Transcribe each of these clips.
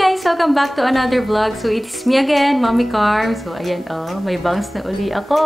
guys! Welcome back to another vlog. So, it is me again, Mommy Carm. So, ayan oh, may bangs na uli ako.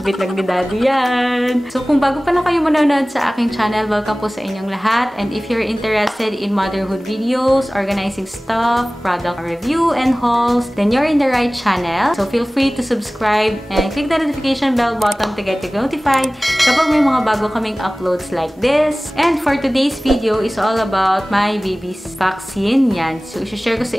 Gabit lang ni Daddy yan. So, kung bago pa lang kayo manonood sa aking channel, welcome po sa inyong lahat. And if you're interested in motherhood videos, organizing stuff, product review, and hauls, then you're in the right channel. So, feel free to subscribe and click the notification bell button to get you notified kapag may mga bago kaming uploads like this. And for today's video is all about my baby's vaccine. Yan. So, share ko sa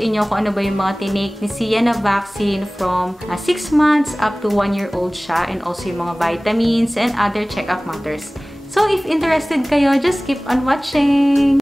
inyo kung ano ba yung mga tinake ni Sia na vaccine from 6 uh, months up to 1 year old siya and also yung mga vitamins and other check-up matters. So, if interested kayo, just keep on watching!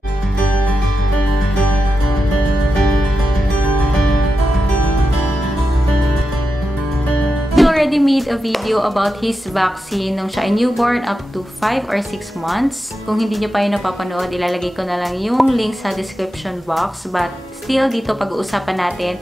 Video about his vaccine nung siya ay newborn up to 5 or 6 months. Kung hindi niyo pa yun napapanood, ilalagay ko na lang yung link sa description box. But still, dito pag-uusapan natin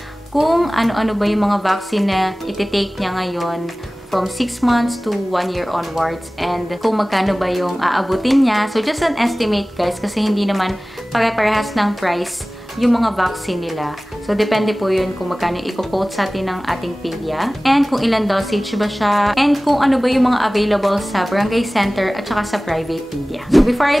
kung ano-ano ba yung mga vaccine na iti-take niya ngayon from 6 months to 1 year onwards and kung magkano ba yung aabutin niya. So, just an estimate guys kasi hindi naman pare-parehas ng price yung mga vaccine nila. So, depende po yun kung magkano i-quote sa atin ng ating pedia. And kung ilan dosage ba siya. And kung ano ba yung mga available sa barangay center at saka sa private pedia. So, before I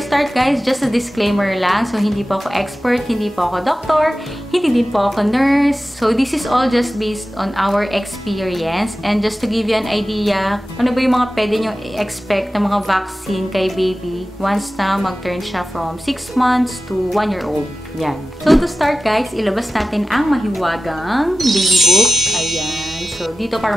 start guys, just a disclaimer lang. So, hindi po ako expert, hindi po ako doctor, hindi din po ako nurse. So, this is all just based on our experience. And just to give you an idea, ano ba yung mga pwede nyo i-expect na mga vaccine kay baby once na mag-turn siya from 6 months to 1 year old. Yan. So, to start guys, ilabas natin ang mahiwagang baby book. Ayan. So, dito para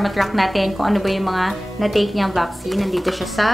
matrack natin kung ano ba yung mga na-take niyang vaccine. Nandito siya sa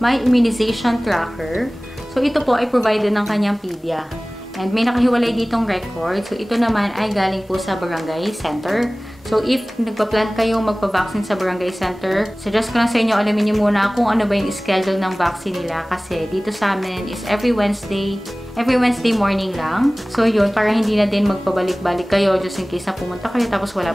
My Immunization Tracker. So, ito po ay provided ng kanyang pedia. And may nakahiwalay ditong record. So, ito naman ay galing po sa barangay center. So, if nagpa-plan kayong magpa-vaccine sa barangay center, suggest ko lang sa inyo, alamin nyo muna kung ano ba yung schedule ng vaccine nila. Kasi dito sa amin is every Wednesday, every Wednesday morning lang. So yun, para hindi na din magpabalik-balik kayo just in case na pumunta kayo tapos wala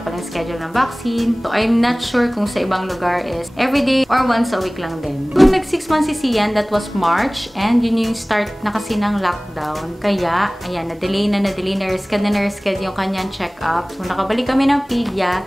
palang schedule ng vaccine. So I'm not sure kung sa ibang lugar is every day or once a week lang din. Nung nag 6 months si Sian, that was March and yun yung start na kasi ng lockdown. Kaya, ayan, na-delay na na-delay na reschedule na na-reschedule yung kanyang check-up. So nakabalik kami ng pedia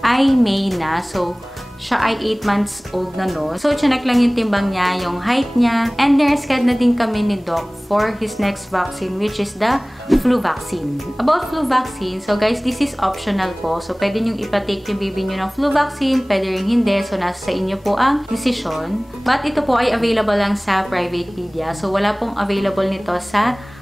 ay May na. So, siya ay 8 months old na no. So, chinek lang yung timbang niya, yung height niya. And nurse-scad na din kami ni Doc for his next vaccine, which is the flu vaccine. About flu vaccine, so guys, this is optional po. So, pwede nyo ipatake yung baby nyo ng flu vaccine, pwede rin hindi. So, nasa sa inyo po ang decision. But ito po ay available lang sa private pedia. So, wala pong available nito sa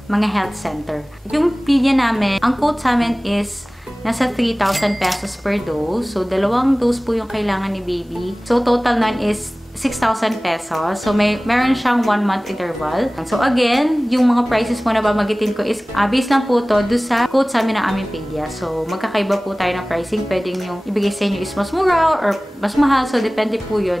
mga health center. Yung pedia namin, ang quote sa amin is nasa 3,000 pesos per dose. So, dalawang dose po yung kailangan ni baby. So, total nun is 6,000 pesos. So, may meron siyang 1 month interval. So, again, yung mga prices mo na bamagitin ko is uh, based lang po to do sa quote sa amin ng aming pedia. So, magkakaiba po tayo ng pricing. Pwedeng yung ibigay sa inyo is mas mura or mas mahal. So, depende po yun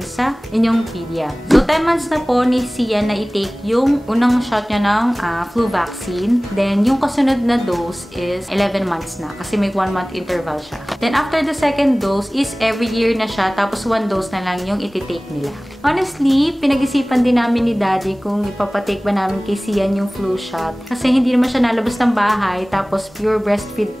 sa inyong pedia. So, 10 months na po ni Sia na i-take yung unang shot niya ng uh, flu vaccine. Then, yung kasunod na dose is 11 months na kasi may 1 month interval siya. Then, after the second dose is every year na siya tapos 1 dose na lang yung iti-take nila. Honestly, pinag-isipan din namin ni Daddy kung ipapatake ba namin kay Sian yung flu shot. Kasi hindi naman siya nalabas ng bahay, tapos pure breastfeed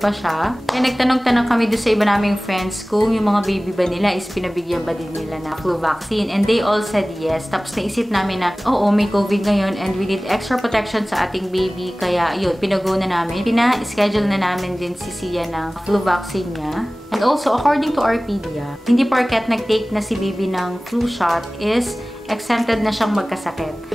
pa siya. Kaya nagtanong-tanong kami doon sa iba naming friends kung yung mga baby ba nila is pinabigyan ba din nila na flu vaccine. And they all said yes. Tapos naisip namin na, oo, may COVID ngayon and we need extra protection sa ating baby. Kaya yun, pinago na namin. Pina-schedule na namin din si Sia ng flu vaccine niya. And also, according to Arpedia, hindi porket nag-take na si baby ng flu shot is exempted na siyang magkasakit.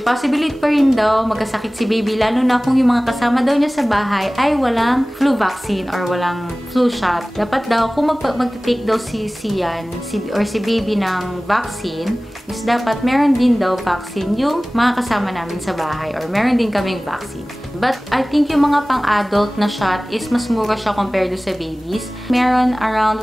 Possibility pa rin daw magkasakit si baby lalo na kung yung mga kasama daw niya sa bahay ay walang flu vaccine or walang flu shot. Dapat daw kung mag mag-take daw si Sian si, or si baby ng vaccine is dapat meron din daw vaccine yung mga kasama namin sa bahay or meron din kaming vaccine. But I think yung mga pang-adult na shot is mas mura siya compared sa babies. Meron around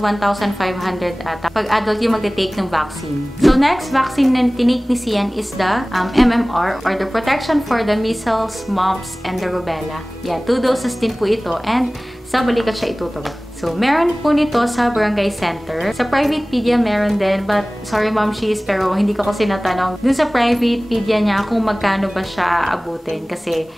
1,500 ata pag adult yung magte-take ng vaccine. So next vaccine na tinake ni Sian is the um, MMR or the protection for the measles, mumps, and the rubella. Yeah, two doses din po ito and sa balikat siya ituturo. So, meron po nito sa barangay center. Sa private pedia meron din, but sorry ma'am she's, pero hindi ko kasi natanong dun sa private pedia niya kung magkano ba siya abutin kasi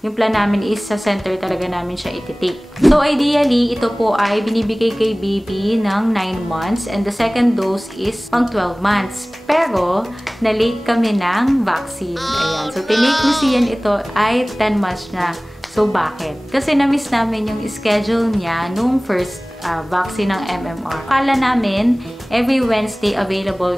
yung plan namin is sa center talaga namin siya ititake. So, ideally, ito po ay binibigay kay baby ng 9 months and the second dose is pang 12 months. Pero, na-late kami ng vaccine. Ayan. So, tinake ni Sian ito ay 10 months na. So, bakit? Kasi na-miss namin yung schedule niya nung first uh, vaccine ng MMR. Kala namin, every Wednesday available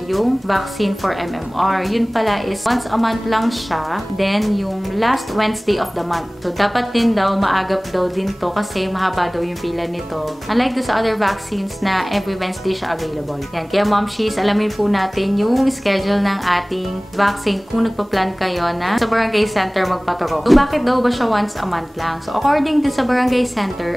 yung vaccine for MMR. Yun pala is once a month lang siya, then yung last Wednesday of the month. So, dapat din daw, maagap daw din to kasi mahaba daw yung pila nito. Unlike do sa other vaccines na every Wednesday siya available. Yan. Kaya mom she's, alamin po natin yung schedule ng ating vaccine kung nagpa-plan kayo na sa barangay center magpaturo. So, bakit daw ba siya once a month lang? So, according to sa barangay center,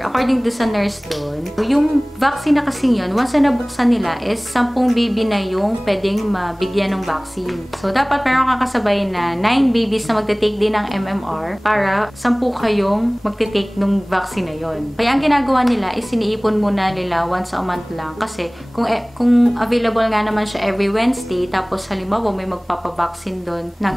according to sa nurse doon, yung vaccine na kasi yun, once na nabuksan nila is 10 baby na yung pwedeng mabigyan ng vaccine. So, dapat meron kakasabay na 9 babies na magte-take din ng MMR para 10 kayong magte-take ng vaccine na yon. Kaya ang ginagawa nila is siniipon muna nila once a month lang kasi kung eh, kung available nga naman siya every Wednesday tapos halimbawa may magpapavaccine doon ng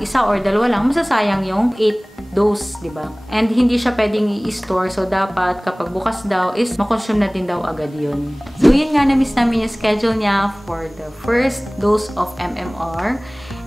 isa or dalawa lang, masasayang yung 8 dose, di ba? And hindi siya pwedeng i-store so dapat kapag bukas daw is makonsume na din daw agad yun. So, yun nga, na-miss namin yung schedule niya for the first dose of MMR.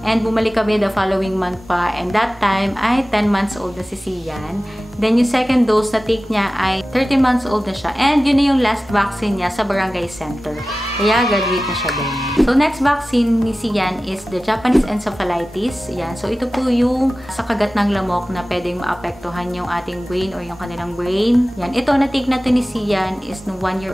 And bumalik kami the following month pa. And that time ay 10 months old na si Sian. Then yung second dose na take niya ay 13 months old na siya. And yun na yung last vaccine niya sa barangay center. Kaya graduate na siya doon. So next vaccine ni Sian is the Japanese encephalitis. Yan. So ito po yung sa kagat ng lamok na pwedeng maapektuhan yung ating brain or yung kanilang brain. Yan. Ito na take na to ni Sian is no 1 year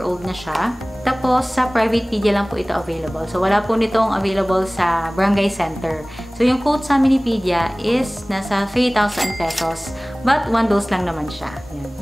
old na siya. Tapos, sa private pedia lang po ito available. So, wala po nitong available sa barangay center. So, yung quote sa amin ni Pedia is nasa 3,000 pesos. But, one dose lang naman siya.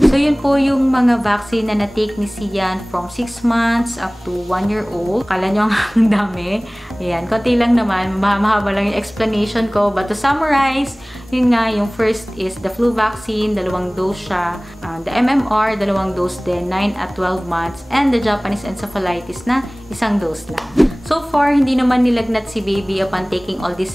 So, yun po yung mga vaccine na na-take ni Sian from 6 months up to 1 year old. Kala nyo ang dami. Ayan, konti lang naman. Mahaba lang yung explanation ko. But to summarize, yun nga, yung first is the flu vaccine, dalawang dose siya. Uh, the MMR, dalawang dose din, 9 at 12 months. And the Japanese encephalitis na isang dose lang. So far, hindi naman nilagnat si baby upon taking all this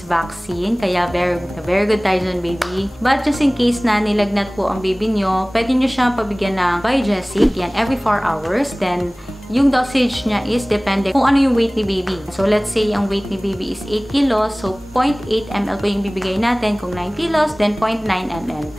vaccine. Kaya very, very good tayo dyan, baby. But just in case na nilagnat po ang baby nyo, pwede nyo siya pabigyan ng Biogesic. Yan, every 4 hours. Then, yung dosage niya is depende kung ano yung weight ni baby. So, let's say ang weight ni baby is 8 kilos. So, 0.8 ml po yung bibigay natin. Kung 9 kilos, then 0.9 ml.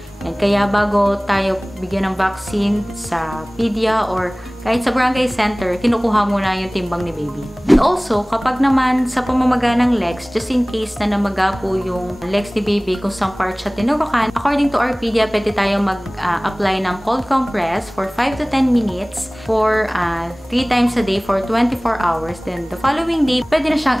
And kaya bago tayo bigyan ng vaccine sa pedia or kahit sa barangay center, kinukuha muna yung timbang ni baby. And also, kapag naman sa pamamaga ng legs, just in case na namaga po yung legs ni baby kung saan part siya tinurukan, according to Orpedia, pwede tayong mag-apply uh, ng cold compress for 5 to 10 minutes for uh, 3 times a day for 24 hours. Then, the following day, pwede na siyang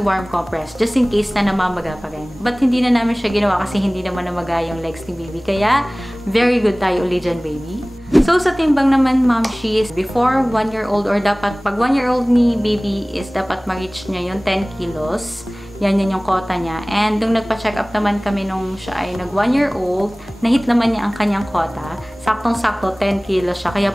i-warm compress just in case na namamaga pa rin. But hindi na namin siya ginawa kasi hindi naman namaga yung legs ni baby. Kaya, very good tayo ulit dyan, baby. So, sa timbang naman, ma'am, she is before 1 year old or dapat, pag 1 year old ni baby is dapat ma-reach niya yung 10 kilos. Yan yun yung quota niya. And nung nagpa-check up naman kami nung siya ay nag 1 year old, nahit naman niya ang kanyang quota. Saktong-sakto, 10 kilos siya. Kaya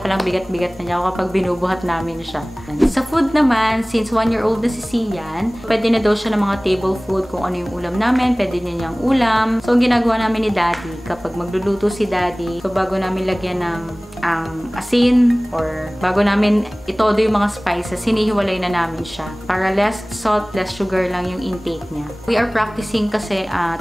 palang bigat-bigat na niya kapag binubuhat namin siya. Sa food naman, since 1 year old na si Sian, pwede na daw siya ng mga table food kung ano yung ulam namin. Pwede niya niyang ulam. So, ginagawa namin ni Daddy, kapag magluluto si Daddy, so bago namin lagyan ng ang asin or bago namin itodo yung mga spices, sinihiwalay na namin siya. Para less salt, less sugar lang yung intake niya. We are practicing kasi uh,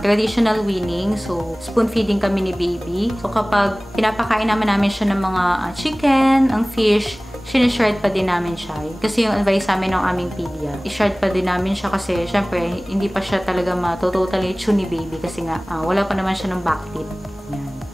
traditional weaning. So, spoon feeding kami ni baby. So, kapag pinapakain naman namin siya ng mga uh, chicken, ang fish, sinishred pa din namin siya. Kasi yung advice sa amin ng aming pedia, i-shred pa din namin siya kasi syempre hindi pa siya talaga matotally tune ni baby kasi nga uh, wala pa naman siya ng back teeth.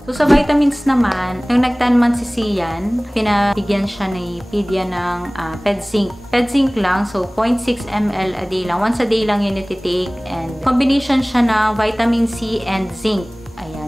So, sa vitamins naman, nung nag-10 months si Sian, pinabigyan siya ni Pedia ng uh, PedZinc. PedZinc lang, so 0.6 ml a day lang. Once a day lang yun iti-take. And combination siya na vitamin C and zinc.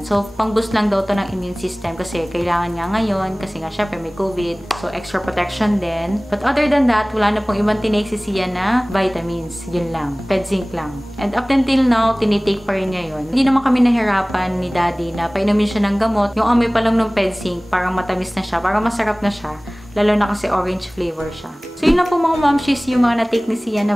So, pang-boost lang daw to ng immune system kasi kailangan nga ngayon kasi nga syempre may COVID. So, extra protection din. But other than that, wala na pong ibang tinake si Sia na vitamins. Yun lang. Ped zinc lang. And up until now, tinitake pa rin niya yun. Hindi naman kami nahirapan ni Daddy na painumin siya ng gamot. Yung amoy pa lang ng ped zinc, parang matamis na siya, parang masarap na siya Lalo na kasi orange flavor siya. So, yun lang po mga momshies yung mga na-take ni Sia na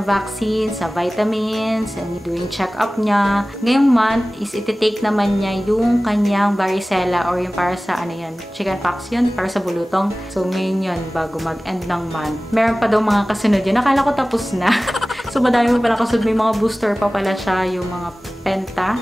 vaccine sa vitamins and during check-up niya. Ngayong month is iti-take naman niya yung kanyang varicella or yung para sa ano yan, chickenpox yun, para sa bulutong. So, ngayon yun, bago mag-end ng month. Meron pa daw mga kasunod yun. Nakala ko tapos na. so, madami mo pala kasunod. May mga booster pa pala siya, yung mga penta.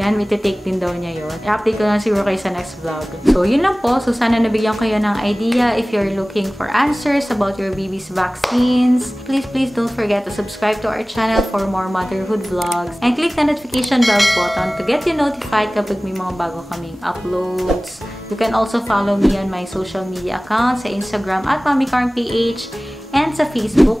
Yan, may take din daw niya yun. I-update ko na siguro kayo sa next vlog. So, yun lang po. So, sana nabigyan kayo ng idea if you're looking for answers about your baby's vaccines. Please, please don't forget to subscribe to our channel for more motherhood vlogs. And click the notification bell button to get you notified kapag may mga bago kaming uploads. You can also follow me on my social media accounts sa Instagram at MommyCarmPH and sa Facebook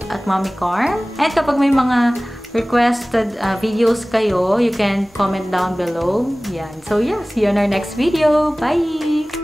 at MommyCarm. And kapag may mga requested uh, videos kayo, you can comment down below. Yan. So, yeah. See you on our next video. Bye!